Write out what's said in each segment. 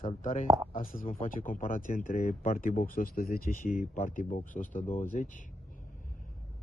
Salutare! Astăzi vom face comparație între Party Box 110 și Party Box 120.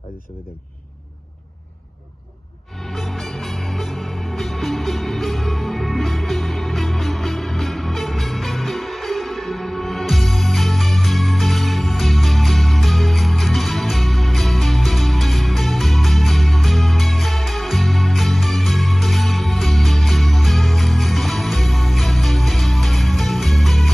Haideți să vedem.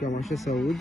Cam așa se aud.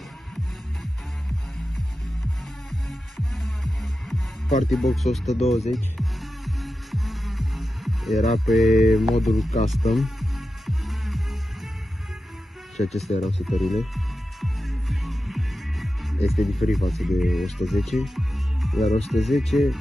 Party Box 120 era pe modul custom și acestea erau setările. Este diferit față de 110, iar 110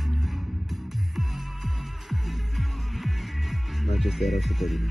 acestea erau setările.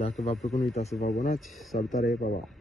Dacă v-a plăcut, nu uitați să vă abonați. Salutare, pa, pa!